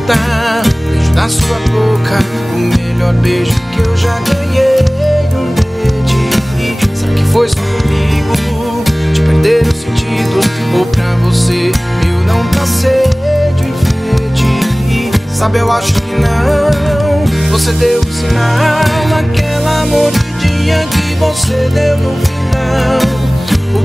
voltar. Beijo da sua boca, o melhor beijo que eu já ganhei. Um beijo, será que foi só comigo? De perder os sentidos, ou pra você eu não passei de enfeite. Sabe, eu acho que não. Você deu um sinal naquela mordidinha que você deu no final. O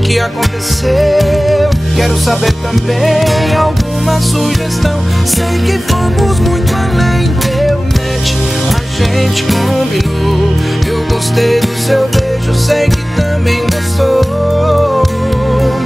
que aconteceu? Quero saber também alguma sugestão. Sei que fomos muito além. Deu match, a gente combinou. Eu gostei do seu beijo, sei que também gostou.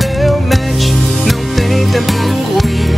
Deu match, não tem tempo ruim.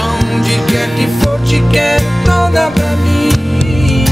Aonde quer que for, te quero toda pra mim.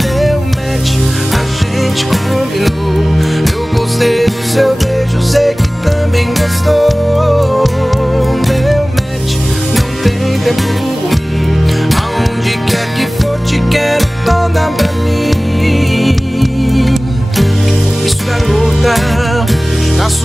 Deu match, a gente combinou. Eu gostei do seu beijo, sei que também gostou.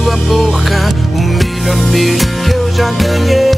Sua boca, o melhor beijo que eu já ganhei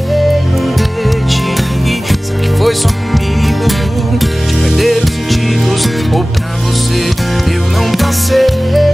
num date. Será que foi só comigo? De perder os sentidos, ou pra você eu não passei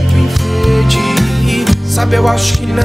de enfeite. Sabe, eu acho que não.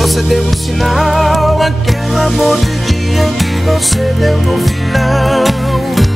Você deu um sinal, aquela mordidinha que você deu no final.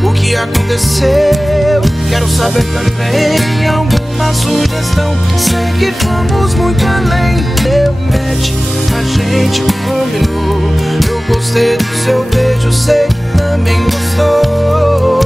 O que aconteceu? Quero saber também uma sugestão. Sei que fomos muito além. Deu match, a gente combinou. Eu gostei do seu beijo, sei que também gostou.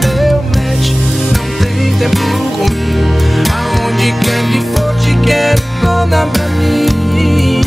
Deu match, não tem tempo comigo. Aonde quer que for, te quero toda pra mim.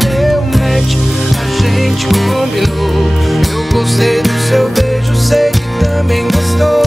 Deu match, a gente combinou. Eu gostei do seu beijo, sei que também gostou.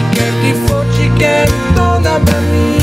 quer que for, te quero toda pra mim.